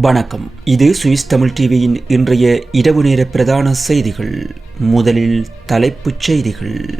வணக்கம். இது சுவிஸ் தமிழ் டிவியின் இன்றைய இரவு நேர பிரதான செய்திகள். முதலில் தலைப்புச் செய்திகள்.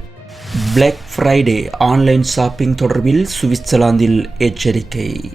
பிளாக் ஃப்ரைடே ஆன்லைன் ஷாப்பிங் தொடர்பில் சுவிட்சர்லாந்தில் எச்சரிக்கை.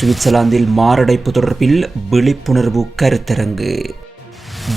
சுவிட்சர்லாந்தில் மாரடைப்பு தொடர்பில் விழிப்புணர்வு கருத்தரங்கு.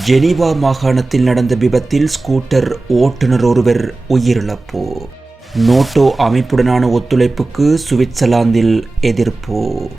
ஜெனீவா மாகாணத்தில் நடந்த விபத்தில் ஸ்கூட்டர் ஓட்டுநர் ஒருவர் உயிரிழப்பு. நோட்டோ அமைப்புடனான ஒத்துழைப்புக்கு சுவிட்சர்லாந்தில் எதிர்ப்பு.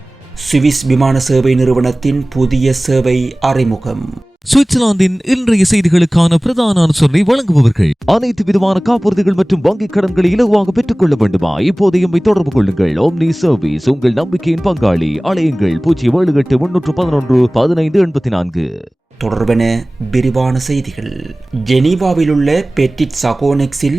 சுவிஸ் விமான சேவை நிறுவனத்தின் புதிய சேவை அறிமுகம். சுவிட்சர்லாந்தின் இன்றைய செய்திகளுக்கான பிரதான அனுசரணை வழங்குபவர்கள். அனைத்து விதமான காப்புறுதிகள் மற்றும் வங்கிக் கடன்களை இலகுவாக பெற்றுக் கொள்ள வேண்டுமா இப்போதைய தொடர்பு கொள்ளுங்கள். ஓம்னி சர்வீஸ் உங்கள் நம்பிக்கையின் பங்காளி. அலையுங்கள். பூஜ்ஜியம் ஏழு எட்டு முன்னூற்று பதினொன்று பதினைந்து எண்பத்தி நான்கு. தொடர்பென விரிவான செய்திகள். ஜெனீவாவில் உள்ள பெட்டிட் சகோனெக்ஸில்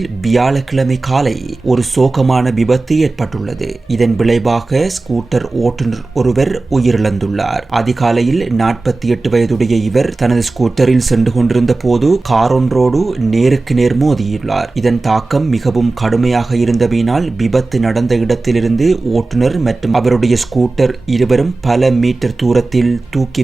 வியாழக்கிழமை காலை ஒரு சோகமான விபத்து ஏற்பட்டுள்ளது. இதன் விளைவாக ஸ்கூட்டர் ஓட்டுநர் ஒருவர் உயிரிழந்துள்ளார். அதிகாலையில் நாற்பத்தி எட்டு வயதுடைய இவர் தனது ஸ்கூட்டரில் சென்று கொண்டிருந்த போது காரொன்றோடு நேருக்கு நேர் மோதியுள்ளார். இதன் தாக்கம் மிகவும் கடுமையாக இருந்தமையினால் விபத்து நடந்த இடத்திலிருந்து ஓட்டுநர் மற்றும் அவருடைய ஸ்கூட்டர் இருவரும் பல மீட்டர் தூரத்தில் தூக்கி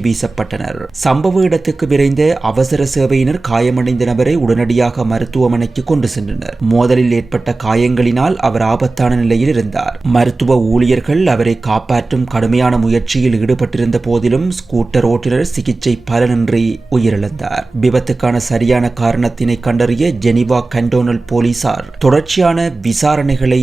வீசப்பட்டனர். சம்பவ இடத்தில் இடத்துக்கு விரைந்த அவசர சேவையினர் காயமடைந்த நபரை உடனடியாக மருத்துவமனைக்கு கொண்டு சென்றனர். மோதலில் ஏற்பட்ட காயங்களினால் அவர் ஆபத்தான நிலையில் இருந்தார். மருத்துவ ஊழியர்கள் அவரை காப்பாற்றும் கடுமையான முயற்சியில் ஈடுபட்டிருந்த போதிலும் ஸ்கூட்டர் ஓட்டுநர் சிகிச்சை பலனின்றி உயிரிழந்தார். விபத்துக்கான சரியான காரணத்தினை கண்டறிய ஜெனிவா கண்டோனல் போலீசார் தொடர்ச்சியான விசாரணைகளை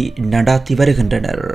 நடாத்தி வருகின்றனர்.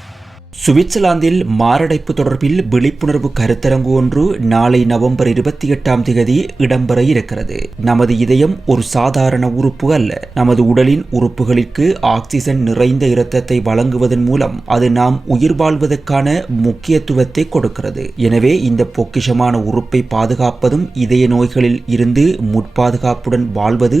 சுவிட்சர்லாந்தில் மாரடைப்பு தொடர்பில் விழிப்புணர்வு கருத்தரங்கு ஒன்று நாளை நவம்பர் இருபத்தி எட்டாம் தேதி இடம்பெற இருக்கிறது. நமது இதயம் ஒரு சாதாரண உறுப்பு அல்ல. நமது உடலின் உறுப்புகளிற்கு ஆக்சிஜன் நிறைந்த இரத்தத்தை வழங்குவதன் மூலம் அது நாம் உயிர் வாழ்வதற்கான முக்கியத்துவத்தை கொடுக்கிறது. எனவே இந்த பொக்கிஷமான உறுப்பை பாதுகாப்பதும் இதய நோய்களில் இருந்து முற்பாதுகாப்புடன் வாழ்வது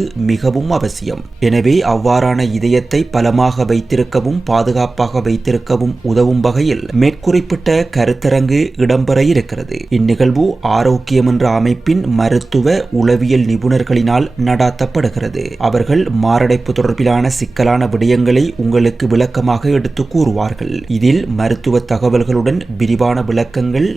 மிகவும் அவசியம். எனவே அவ்வாறான இதயத்தை பலமாக வைத்திருக்கவும் பாதுகாப்பாக வைத்திருக்கவும் உதவும் வகையில் மேற்குறிப்பிட்ட கருத்தரங்கு இடம்பெற இருக்கிறது. இந்நிகழ்வு ஆரோக்கியம் என்ற அமைப்பின் மருத்துவ உளவியல் நிபுணர்களினால் நடாத்தப்படுகிறது. அவர்கள் மாரடைப்பு தொடர்பிலான சிக்கலான விடயங்களை உங்களுக்கு விளக்கமாக எடுத்து கூறுவார்கள். இதில் மருத்துவ தகவல்களுடன் விரிவான விளக்கங்கள்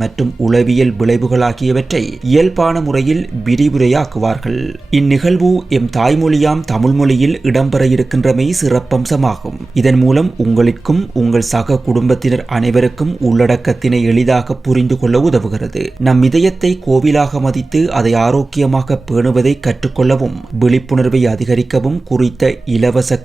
மற்றும் உளவியல் விளைவுகள் ஆகியவற்றை இயல்பான முறையில் விரிவுரையாக்குவார்கள். இந்நிகழ்வு எம் தாய்மொழியாம் தமிழ் மொழியில் இடம்பெற இருக்கின்றமை சிறப்பம்சமாகும். இதன் மூலம் உங்களுக்கும் உங்கள் சக குடும்பத்தில் குடும்பத்தினர் அனைவருக்கும் உள்ளடக்கத்தினை எளிதாக புரிந்து கொள்ள உதவுகிறது. நம் இதயத்தை கோவிலாக மதித்து அதை ஆரோக்கியமாக பேணுவதை கற்றுக்கொள்ளவும் விழிப்புணர்வை அதிகரிக்கவும் குறித்த இலவச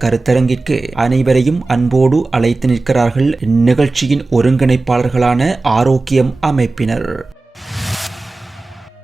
கருத்தரங்கிற்கு அனைவரையும் அன்போடு அழைத்து நிற்கிறார்கள் நிகழ்ச்சியின் ஒருங்கிணைப்பாளர்களான ஆரோக்கியம் அமைப்பினர்.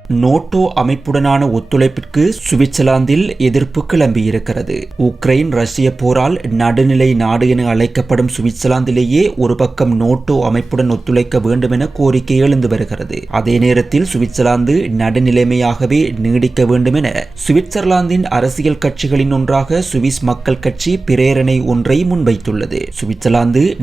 நோட்டோ அமைப்புடனான ஒத்துழைப்பிற்கு சுவிட்சர்லாந்தில் எதிர்ப்பு கிளம்பியிருக்கிறது. உக்ரைன் ரஷ்ய போரால் நடுநிலை நாடு என அழைக்கப்படும் சுவிட்சர்லாந்திலேயே ஒரு பக்கம் நோட்டோ அமைப்புடன் ஒத்துழைக்க வேண்டும் என கோரிக்கை எழுந்து வருகிறது. அதே நேரத்தில் சுவிட்சர்லாந்து நடுநிலைமையாகவே நீடிக்க வேண்டும் என சுவிட்சர்லாந்தின் அரசியல் கட்சிகளின் ஒன்றாக சுவிஸ் மக்கள் கட்சி பிரேரணை ஒன்றை முன்வைத்துள்ளது. சுவிட்சர்லாந்து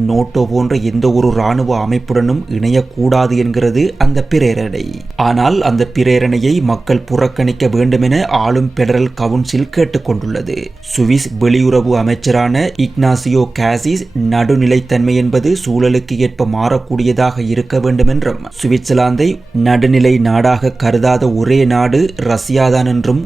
நோட்டோ போன்ற எந்த ஒரு இராணுவ அமைப்புடனும் இணையக்கூடாது என்கிறது அந்த பிரேரணை. ஆனால் அந்த பிரே பிரேரணையை மக்கள் புறக்கணிக்க வேண்டுமென ஆளும் பெடரல் கவுன்சில் கேட்டுக்கொண்டுள்ளது. சுவிஸ் வெளியுறவு அமைச்சரான இக்னாசியோ காசிஸ் நடுநிலைத்தன்மை என்பது சூழலுக்கு ஏற்ப மாறக்கூடியதாக இருக்க வேண்டும் என்றும் சுவிட்சர்லாந்தை நடுநிலை நாடாக கருதாத ஒரே நாடு ரஷ்யாதான் என்றும்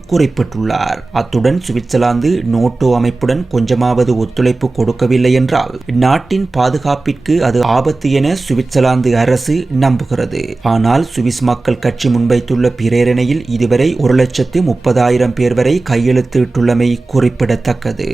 குறிப்பிட்டுள்ளார். அத்துடன் சுவிட்சர்லாந்து நோட்டோ அமைப்புடன் கொஞ்சமாவது ஒத்துழைப்பு கொடுக்கவில்லை என்றால் நாட்டின் பாதுகாப்பிற்கு அது ஆபத்து என சுவிட்சர்லாந்து அரசு நம்புகிறது. ஆனால் சுவிஸ் மக்கள் கட்சி முன்வைத்துள்ள பிரேரணையில் இதுவரை ஒரு லட்சத்து முப்பதாயிரம் பேர் வரை கையெழுத்திட்டுள்ளமை குறிப்பிடத்தக்கது.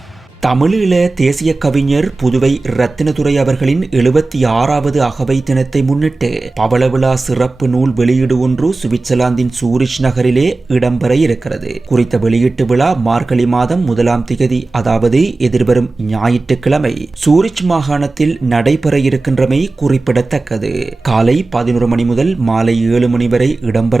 தமிழீழ தேசிய கவிஞர் புதுவை ரத்தினதுரை அவர்களின் எழுபத்தி ஆறாவது அகவை தினத்தை முன்னிட்டு பவளவிழா சிறப்பு நூல் வெளியீடு ஒன்று சுவிட்சர்லாந்தின் சூரிச் நகரிலே இடம்பெற இருக்கிறது. குறித்த வெளியீட்டு விழா மார்கழி மாதம் முதலாம் திகதி அதாவது எதிர்வரும் ஞாயிற்றுக்கிழமை சூரிச் மாகாணத்தில் நடைபெற இருக்கின்றமை குறிப்பிடத்தக்கது. காலை பதினோரு மணி முதல் மாலை ஏழு மணி வரை இடம்பெற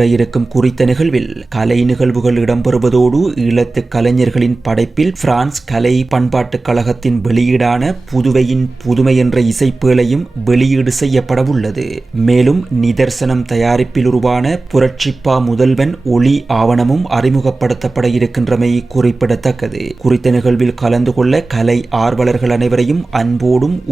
இருக்கும் குறித்த நிகழ்வில் கலை நிகழ்வுகள் இடம்பெறுவதோடு ஈழத்து கலைஞர்களின் படைப்பில் பிரான்ஸ் கலை பண் பண்பாட்டுக் கழகத்தின் வெளியீடான புதுவையின் புதுமை என்ற இசைப்பேழையும் வெளியீடு செய்யப்படவுள்ளது. மேலும் நிதர்சனம் தயாரிப்பில் உருவான புரட்சிப்பா முதல்வன் ஒளி ஆவணமும் அறிமுகப்படுத்தப்பட இருக்கின்றமை குறிப்பிடத்தக்கது. குறித்த நிகழ்வில் கலந்து கொள்ள கலை ஆர்வலர்கள் அனைவரையும் அன்போடும்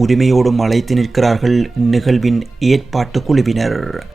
உரிமையோடும் அழைத்து நிற்கிறார்கள் நிகழ்வின் ஏற்பாட்டு குழுவினர்.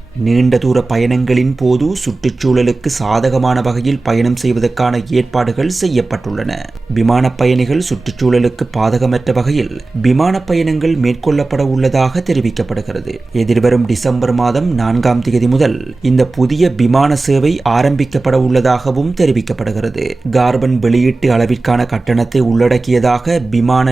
நீண்ட தூர பயணங்களின் போது சுற்றுச்சூழலுக்கு சாதகமான வகையில் பயணம் செய்வதற்கான ஏற்பாடுகள் செய்யப்பட்டுள்ளன. விமான பயணிகள் சுற்றுச்சூழலுக்கு பாதகமற்ற வகையில் விமான பயணங்கள் மேற்கொள்ளப்பட உள்ளதாக தெரிவிக்கப்படுகிறது. எதிர்வரும் டிசம்பர் மாதம் நான்காம் தேதி முதல் இந்த புதிய விமான சேவை ஆரம்பிக்கப்பட உள்ளதாகவும் தெரிவிக்கப்படுகிறது. கார்பன் வெளியீட்டு அளவிற்கான கட்டணத்தை உள்ளடக்கியதாக விமான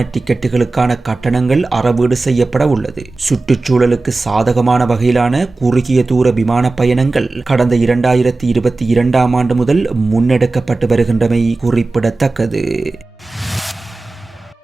டிக்கெட்டுகளுக்கான கட்டணங்கள் அறவீடு செய்யப்பட உள்ளது. சுற்றுச்சூழலுக்கு சாதகமான வகையிலான குறுகிய தூர விமான பயணங்கள் கடந்த இரண்டாயிரத்தி இருபத்தி இரண்டாம் ஆண்டு முதல் முன்னெடுக்கப்பட்டு வருகின்றமை குறிப்பிடத்தக்கது.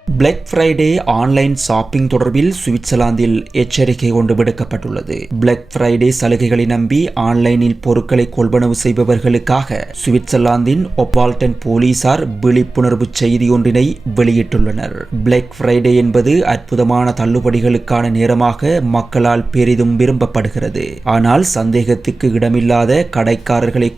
பிளாக் ஃப்ரைடே ஆன்லைன் ஷாப்பிங் தொடர்பில் சுவிட்சர்லாந்தில் எச்சரிக்கை கொண்டு விடுக்கப்பட்டுள்ளது. பிளாக் ஃப்ரைடே சலுகைகளை நம்பி ஆன்லைனில் பொருட்களை கொள்வனவு செய்பவர்களுக்காக சுவிட்சர்லாந்தின் ஒப்பால்டன் போலீசார் விழிப்புணர்வு செய்தி ஒன்றினை வெளியிட்டுள்ளனர். பிளாக் ஃப்ரைடே என்பது அற்புதமான தள்ளுபடிகளுக்கான நேரமாக மக்களால் பெரிதும் விரும்பப்படுகிறது. ஆனால் சந்தேகத்துக்கு இடமில்லாத கடைக்காரர்களை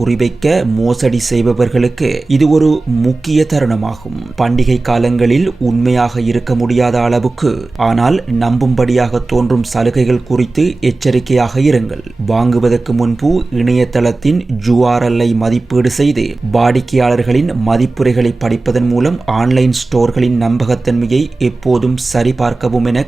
குறிவைக்க மோசடி செய்பவர்களுக்கு இது ஒரு முக்கிய தருணமாகும். பண்டிகை காலங்களில் உண்மை உண்மையாக இருக்க முடியாத அளவுக்கு ஆனால் நம்பும்படியாக தோன்றும் சலுகைகள் குறித்து எச்சரிக்கையாக இருங்கள். வாங்குவதற்கு முன்பு இணையதளத்தின் ஜூஆர்எல்ஐ மதிப்பீடு செய்து வாடிக்கையாளர்களின் மதிப்புரைகளை படிப்பதன் மூலம் ஆன்லைன் ஸ்டோர்களின் நம்பகத்தன்மையை எப்போதும் சரிபார்க்கவும் என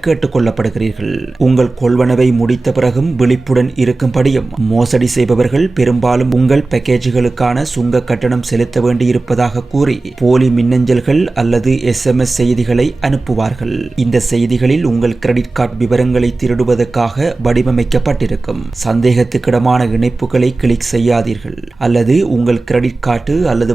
கேட்டுக்கொள்ளப்படுகிறீர்கள். உங்கள் கொள்வனவை முடித்த பிறகும் விழிப்புடன் இருக்கும்படியும் மோசடி செய்பவர்கள் பெரும்பாலும் உங்கள் பேக்கேஜுகளுக்கான சுங்க கட்டணம் செலுத்த வேண்டியிருப்பதாக கூறி போலி மின்னஞ்சல்கள் அல்லது எஸ்எம்எஸ் செய்திகள் அனுப்புவார்கள். இந்த செய்திகளில் உங்கள் கிரெடிட் கார்டு விவரங்களை திருடுவதற்காக வடிவமைக்கப்பட்டிருக்கும். சந்தேகத்துக்கிடமான இணைப்புகளை கிளிக் செய்யாதீர்கள். அல்லது உங்கள் கிரெடிட் கார்டு அல்லது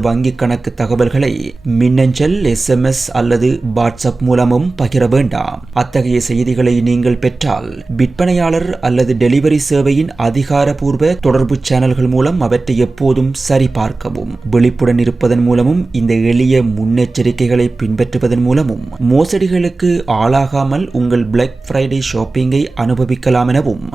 வங்கி கணக்கு தகவல்களை மின்னஞ்சல் எஸ்எம்எஸ் அல்லது வாட்ஸ்அப் மூலமும் பகிர வேண்டாம். அத்தகைய செய்திகளை நீங்கள் பெற்றால் விற்பனையாளர் அல்லது டெலிவரி சேவையின் அதிகாரப்பூர்வ தொடர்பு சேனல்கள் மூலம் அவற்றை எப்போதும் சரிபார்க்கவும் விழிப்புடன் இருப்பதன் மூலமும் இந்த எளிய முன்னெச்சரிக்கைகளை பின்பற்றுவதன் மூலமும் மோசடிகளுக்கு ஆளாகாமல் உங்கள் பிளாக் ஃப்ரைடே ஷாப்பிங்கை அனுபவிக்கலாம் எனவும்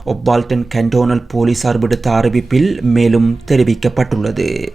ஒப்பால்டன் கண்டோனல் போலீசார் விடுத்த அறிவிப்பில் மேலும் தெரிவிக்கப்பட்டுள்ளது.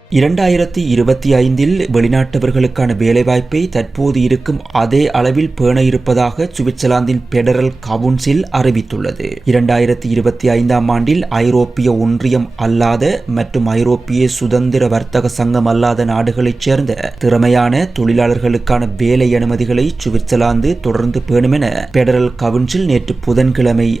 இரண்டாயிரத்தி இருபத்தி ஐந்தில் வெளிநாட்டவர்களுக்கான வேலைவாய்ப்பை தற்போது இருக்கும் அதே அளவில் பேண இருப்பதாக சுவிட்சர்லாந்தின் பெடரல் கவுன்சில் அறிவித்துள்ளது. இரண்டாயிரத்தி இருபத்தி ஐந்தாம் ஆண்டில் ஐரோப்பிய ஒன்றியம் அல்லாத மற்றும் ஐரோப்பிய சுதந்திர வர்த்தக சங்கம் அல்லாத நாடுகளைச் சேர்ந்த திறமையான தொழிலாளர்களுக்கான வேலை அனுமதிகளை சுவிட்சர்லாந்து தொடர்ந்து பேணுமென பெடரல் கவுன்சில் நேற்று புதன்கிழமை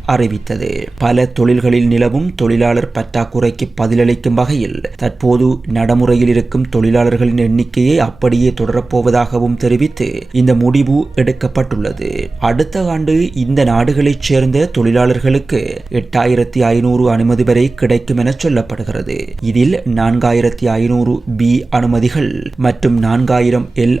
அறிவித்தது. பல தொழில்களில் நிலவும் தொழிலாளர் பற்றாக்குறைக்கு பதிலளிக்கும் வகையில் தற்போது நடம் நடைமுறையில் இருக்கும் தொழிலாளர்களின் எண்ணிக்கையை அப்படியே தொடரப்போவதாகவும் தெரிவித்து இந்த முடிவு எடுக்கப்பட்டுள்ளது. அடுத்த ஆண்டு இந்த நாடுகளைச் சேர்ந்த தொழிலாளர்களுக்கு எட்டாயிரத்தி ஐநூறு அனுமதி வரை கிடைக்கும் என சொல்லப்படுகிறது. இதில் நான்காயிரத்தி ஐநூறு பி அனுமதிகள் மற்றும் நான்காயிரம் எல்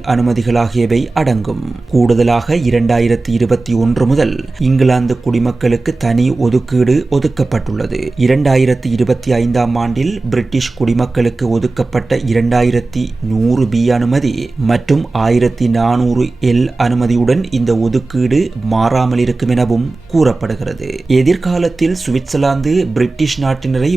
அனுமதிகள் ஆகியவை அடங்கும். கூடுதலாக இரண்டாயிரத்தி இருபத்தி ஒன்று முதல் இங்கிலாந்து குடிமக்களுக்கு தனி ஒதுக்கீடு ஒதுக்கப்பட்டுள்ளது. இரண்டாயிரத்தி இருபத்தி ஐந்தாம் ஆண்டில் பிரிட்டிஷ் குடிமக்களுக்கு ஒதுக்க வழங்கப்பட்ட இரண்டாயிரத்தி நூறு பி அனுமதி மற்றும் ஆயிரத்தி நானூறு எல் அனுமதியுடன் இந்த ஒதுக்கீடு மாறாமல் இருக்கும் எனவும் கூறப்படுகிறது. எதிர்காலத்தில் சுவிட்சர்லாந்து பிரிட்டிஷ் நாட்டினரை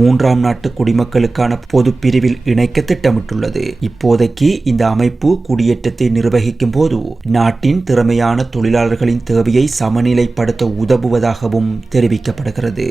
மூன்றாம் நாட்டு குடிமக்களுக்கான பொது பிரிவில் இணைக்க திட்டமிட்டுள்ளது. இப்போதைக்கு இந்த அமைப்பு குடியேற்றத்தை நிர்வகிக்கும் போது நாட்டின் திறமையான தொழிலாளர்களின் தேவையை சமநிலைப்படுத்த உதவுவதாகவும் தெரிவிக்கப்படுகிறது.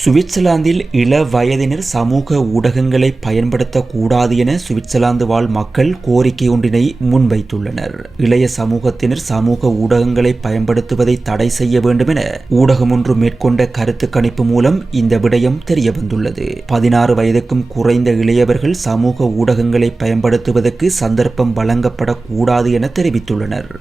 சுவிட்சர்லாந்தில் இள வயதினர் சமூக ஊடகங்களை பயன்படுத்தக்கூடாது என சுவிட்சர்லாந்து வாழ் மக்கள் கோரிக்கை ஒன்றினை முன்வைத்துள்ளனர். இளைய சமூகத்தினர் சமூக ஊடகங்களை பயன்படுத்துவதை தடை செய்ய வேண்டும் என ஊடகம் ஒன்று மேற்கொண்ட கருத்து கணிப்பு மூலம் இந்த விடயம் தெரிய வந்துள்ளது பதினாறு வயதுக்கும் குறைந்த இளையவர்கள் சமூக ஊடகங்களை பயன்படுத்துவதற்கு சந்தர்ப்பம் வழங்கப்படக்கூடாது என தெரிவித்துள்ளனர்.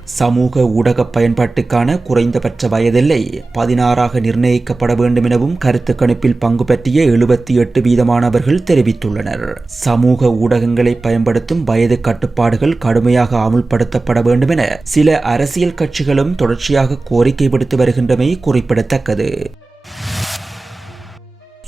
சமூக ஊடக பயன்பாட்டுக்கான குறைந்தபட்ச வயதில்லை பதினாறாக நிர்ணயிக்கப்பட வேண்டும் எனவும் கருத்துக்கள் கணிப்பில் பங்கு பற்றிய எழுபத்தி எட்டு வீதமானவர்கள் தெரிவித்துள்ளனர். சமூக ஊடகங்களை பயன்படுத்தும் வயது கட்டுப்பாடுகள் கடுமையாக அமுல்படுத்தப்பட வேண்டும் என சில அரசியல் கட்சிகளும் தொடர்ச்சியாக கோரிக்கை விடுத்து வருகின்றமை குறிப்பிடத்தக்கது.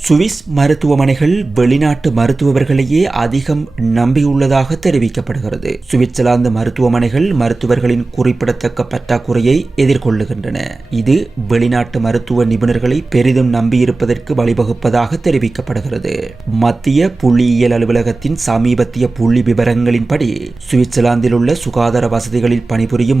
சுவிஸ் மருத்துவமனைகள் வெளிநாட்டு மருத்துவர்களையே அதிகம் நம்பியுள்ளதாக தெரிவிக்கப்படுகிறது. சுவிட்சர்லாந்து மருத்துவமனைகள் மருத்துவர்களின் குறிப்பிடத்தக்க பற்றாக்குறையை எதிர்கொள்ளுகின்றன. இது வெளிநாட்டு மருத்துவ நிபுணர்களை பெரிதும் நம்பியிருப்பதற்கு வழிவகுப்பதாக தெரிவிக்கப்படுகிறது. மத்திய புள்ளியியல் அலுவலகத்தின் சமீபத்திய புள்ளி விவரங்களின்படி சுவிட்சர்லாந்தில் உள்ள சுகாதார வசதிகளில் பணிபுரியும்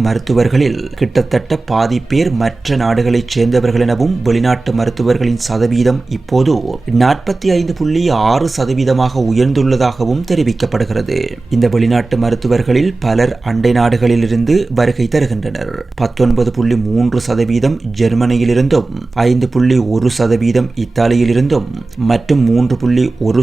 மருத்துவர்களில் கிட்டத்தட்ட பாதி பேர் மற்ற நாடுகளைச் சேர்ந்தவர்கள் எனவும் வெளிநாட்டு மருத்துவர்களின் சதவீதம் இப்போது நாற்பத்தி ஐந்து புள்ளி ஆறு சதவீதமாக உயர்ந்துள்ளதாகவும் தெரிவிக்கப்படுகிறது. இந்த வெளிநாட்டு மருத்துவர்களில் பலர் அண்டை நாடுகளிலிருந்து வருகை தருகின்றனர். பத்தொன்பது புள்ளி மூன்று சதவீதம் ஜெர்மனியிலிருந்தும் ஐந்து புள்ளி ஒரு சதவீதம் இத்தாலியிலிருந்தும் மற்றும் மூன்று புள்ளி ஒரு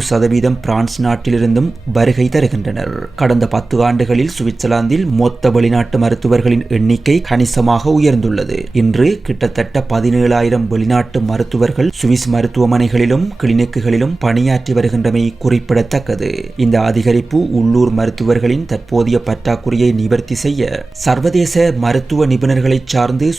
சதவீதம் பிரான்ஸ் நாட்டிலிருந்தும் வருகை தருகின்றனர். கடந்த பத்து ஆண்டுகளில் சுவிட்சர்லாந்தில் மொத்த வெளிநாட்டு மருத்துவர்களின் எண்ணிக்கை கணிசமாக உயர்ந்துள்ளது. இன்று கிட்டத்தட்ட பதினேழாயிரம் வெளிநாட்டு மருத்துவர்கள் சுவிஸ் மருத்துவமனைகளிலும் கிளினிக்குகளிலும் பணியாற்றி வருகின்றமை குறிப்பிடத்தக்கது. இந்த அதிகரிப்பு உள்ளூர் மருத்துவர்களின் தற்போதைய பற்றாக்குறையை நிவர்த்தி செய்ய சர்வதேச மருத்துவ நிபுணர்களை சார்ந்து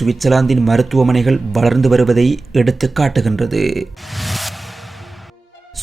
சுவிட்சர்லாந்தின் மருத்துவமனைகள் வளர்ந்து வருவதை எடுத்து காட்டுகின்றது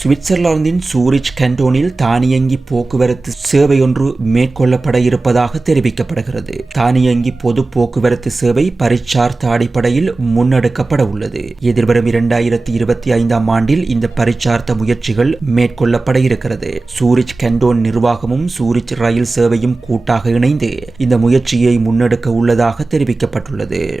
சுவிட்சர்லாந்தின் சூரிச் கண்டோனில் தானியங்கி போக்குவரத்து சேவை ஒன்று மேற்கொள்ளப்பட இருப்பதாக தெரிவிக்கப்படுகிறது. தானியங்கி பொது போக்குவரத்து சேவை பரிச்சார்த்த அடிப்படையில் முன்னெடுக்கப்பட உள்ளது. எதிர்வரும் இரண்டாயிரத்தி இருபத்தி ஐந்தாம் ஆண்டில் இந்த பரிச்சார்த்த முயற்சிகள் மேற்கொள்ளப்பட இருக்கிறது. சூரிச் கண்டோன் நிர்வாகமும் சூரிச் ரயில் சேவையும் கூட்டாக இணைந்து இந்த முயற்சியை முன்னெடுக்க உள்ளதாக தெரிவிக்கப்பட்டுள்ளது.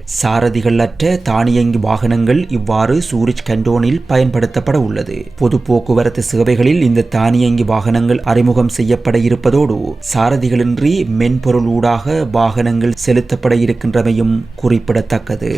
சாரதிகள் அற்ற தானியங்கி வாகனங்கள் இவ்வாறு சூரிச் கண்டோனில் பயன்படுத்தப்பட உள்ளது. பொது போக்குவரத்து சேவைகளில் இந்த தானியங்கி வாகனங்கள் அறிமுகம் செய்யப்பட இருப்பதோடு சாரதிகளின்றி மென்பொருள் ஊடாக வாகனங்கள் செலுத்தப்பட இருக்கின்றமையும் குறிப்பிடத்தக்கது.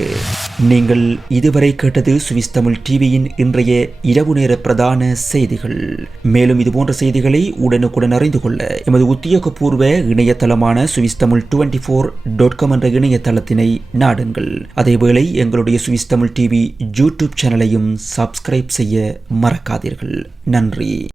நீங்கள் இதுவரை கேட்டது சுவிஸ் தமிழ் டிவியின் இன்றைய இரவு நேர பிரதான செய்திகள். மேலும் இதுபோன்ற செய்திகளை உடனுக்குடன் அறிந்து கொள்ள எமது உத்தியோகபூர்வ இணையதளமான Swiss Tamil twenty four dot com என்ற இணையதளத்தினை நாடுங்கள். அதேவேளை எங்களுடைய சுவிஸ் தமிழ் டிவி யூடியூப் சேனலையும் சப்ஸ்கிரைப் செய்ய மறக்காதீர்கள். நன்றி.